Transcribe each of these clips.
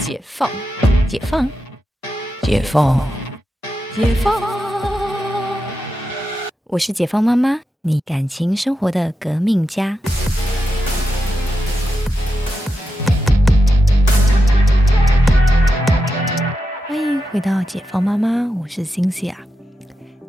解放，解放，解放，解放！我是解放妈妈，你感情生活的革命家。欢迎回到解放妈妈，我是 Cynthia。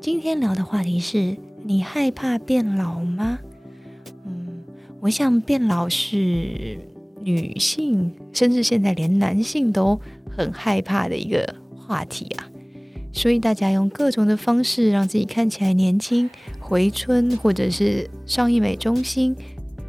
今天聊的话题是你害怕变老吗？嗯，我想变老是女性，甚至现在连男性都很害怕的一个话题啊。所以大家用各种的方式让自己看起来年轻，回春或者是上医美中心，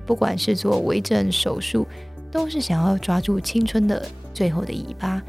不管是做微整手术，都是想要抓住青春的最后的尾巴。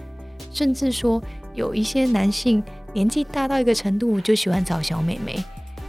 甚至说有一些男性年纪大到一个程度，就喜欢找小美眉，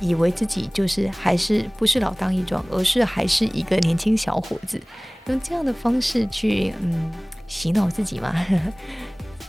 以为自己就是还是不是老当益壮，而是还是一个年轻小伙子，用这样的方式去嗯洗脑自己嘛。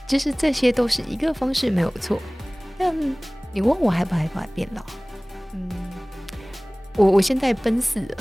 其 实这些都是一个方式，没有错。但你问我害不害怕变老？嗯，我我现在奔四了，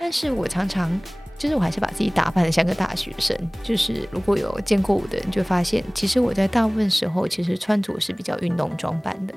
但是我常常就是我还是把自己打扮的像个大学生。就是如果有见过我的人，就发现其实我在大部分时候其实穿着是比较运动装扮的。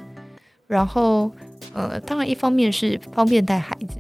然后呃，当然一方面是方便带孩子，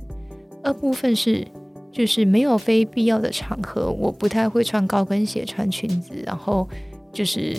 二部分是就是没有非必要的场合，我不太会穿高跟鞋、穿裙子，然后就是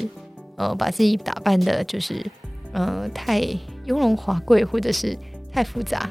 呃把自己打扮的就是。呃，太雍容华贵，或者是太复杂，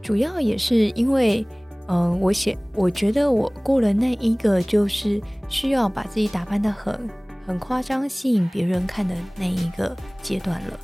主要也是因为，呃，我写，我觉得我过了那一个就是需要把自己打扮的很很夸张，吸引别人看的那一个阶段了。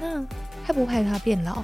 那害不害怕变老？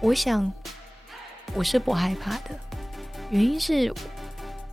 我想我是不害怕的，原因是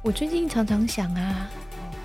我最近常常想啊，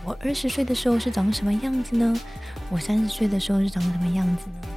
我二十岁的时候是长什么样子呢？我三十岁的时候是长什么样子呢？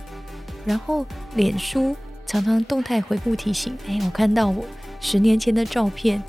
然后，脸书常常动态回顾提醒，哎，我看到我十年前的照片，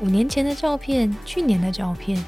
五年前的照片，去年的照片。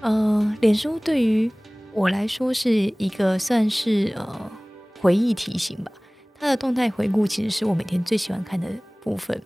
呃，脸书对于我来说是一个算是呃回忆提醒吧。它的动态回顾其实是我每天最喜欢看的部分，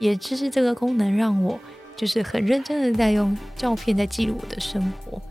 也就是这个功能让我就是很认真的在用照片在记录我的生活，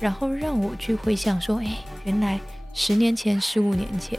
然后让我去回想说，哎，原来。十年前、十五年前，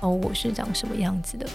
哦，我是长什么样子的？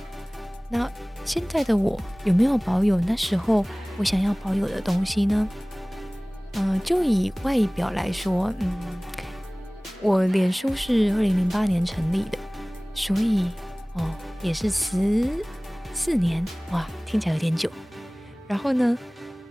那现在的我有没有保有那时候我想要保有的东西呢？嗯，就以外表来说，嗯，我脸书是二零零八年成立的，所以哦，也是十四年，哇，听起来有点久。然后呢，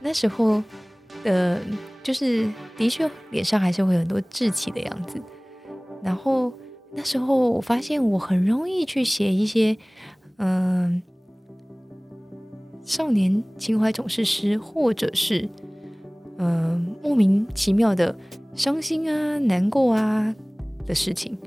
那时候的，就是的确脸上还是会有很多稚气的样子，然后。那时候我发现我很容易去写一些，嗯，少年情怀总是诗，或者是嗯莫名其妙的伤心啊、难过啊的事情，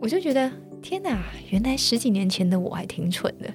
我就觉得天哪，原来十几年前的我还挺蠢的。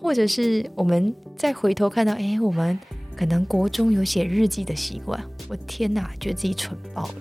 或者是我们再回头看到，哎，我们可能国中有写日记的习惯，我天哪，觉得自己蠢爆了。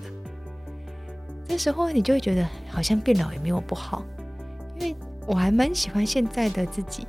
那时候你就会觉得好像变老也没有不好，因为我还蛮喜欢现在的自己，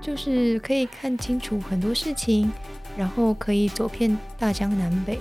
就是可以看清楚很多事情，然后可以走遍大江南北，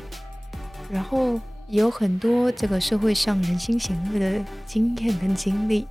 然后有很多这个社会上人心险恶的经验跟经历，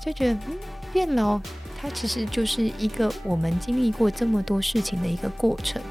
就觉得嗯，变老它其实就是一个我们经历过这么多事情的一个过程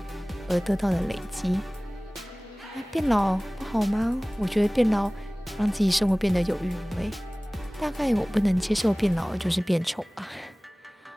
而得到的累积。那变老不好吗？我觉得变老。让自己生活变得有韵味。大概我不能接受变老就是变丑吧。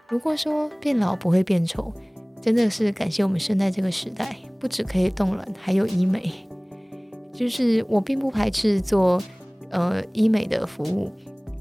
如果说变老不会变丑，真的是感谢我们生在这个时代，不止可以冻卵，还有医美。就是我并不排斥做呃医美的服务。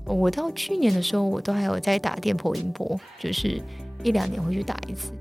我到去年的时候，我都还有在打电波音波，就是一两年会去打一次，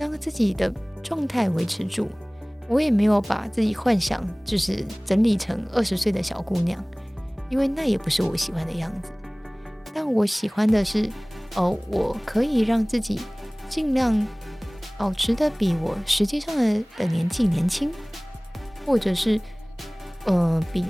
让自己的状态维持住。我也没有把自己幻想就是整理成二十岁的小姑娘，因为那也不是我喜欢的样子。但我喜欢的是，哦，我可以让自己尽量保持的比我实际上的的年纪年轻，或者是呃比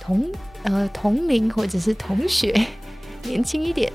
同呃同龄或者是同学年轻一点。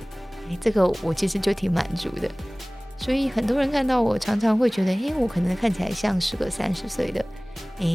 哎，这个我其实就挺满足的。所以很多人看到我，常常会觉得，哎，我可能看起来像是个三十岁的。哎，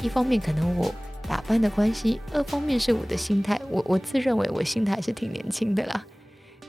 一方面可能我打扮的关系，二方面是我的心态。我我自认为我心态是挺年轻的啦，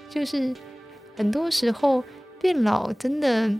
就是很多时候变老真的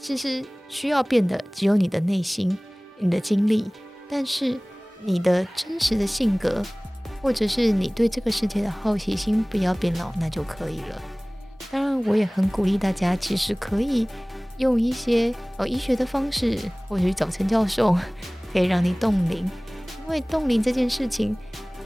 其实需要变的只有你的内心、你的经历，但是你的真实的性格，或者是你对这个世界的好奇心不要变老，那就可以了。当然，我也很鼓励大家，其实可以用一些呃医学的方式，或者去找陈教授，可以让你冻龄。因为冻龄这件事情，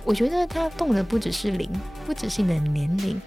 我觉得它冻的不只是龄，不只是你的年龄，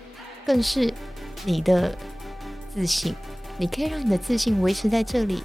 更是你的自信。你可以让你的自信维持在这里。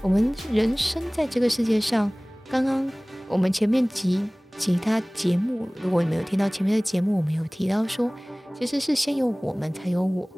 我们人生在这个世界上，刚刚我们前面几其他节目，如果你没有听到前面的节目，我们有提到说，其实是先有我们才有我。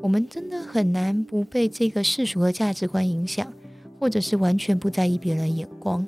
我们真的很难不被这个世俗的价值观影响，或者是完全不在意别人的眼光。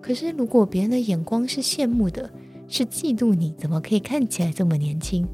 可是，如果别人的眼光是羡慕的，是嫉妒你怎么可以看起来这么年轻，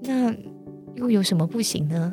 那又有什么不行呢？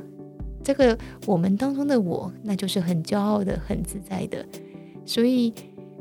这个我们当中的我，那就是很骄傲的、很自在的。所以，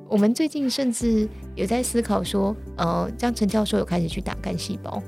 我们最近甚至有在思考说，呃，张陈教授有开始去打干细胞。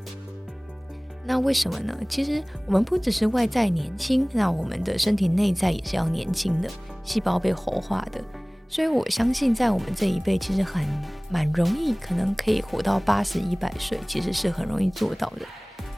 那为什么呢？其实我们不只是外在年轻，那我们的身体内在也是要年轻的，细胞被活化的。所以我相信，在我们这一辈，其实很蛮容易，可能可以活到八十一百岁，其实是很容易做到的。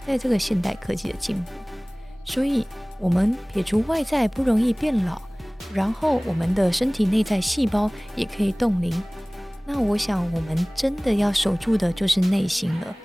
在这个现代科技的进步，所以我们撇除外在不容易变老，然后我们的身体内在细胞也可以冻龄。那我想，我们真的要守住的就是内心了。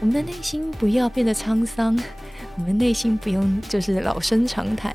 我们的内心不要变得沧桑，我们内心不用就是老生常谈，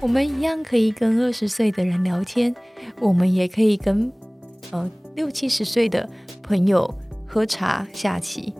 我们一样可以跟二十岁的人聊天，我们也可以跟呃六七十岁的朋友喝茶下棋。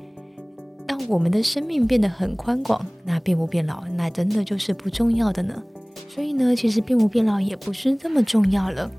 当我们的生命变得很宽广，那变不变老，那真的就是不重要的呢。所以呢，其实变不变老也不是这么重要了，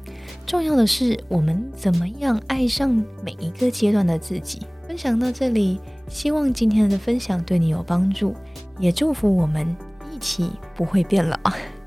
重要的是我们怎么样爱上每一个阶段的自己。分享到这里。希望今天的分享对你有帮助，也祝福我们一起不会变老。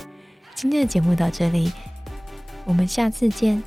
今天的节目到这里，我们下次见。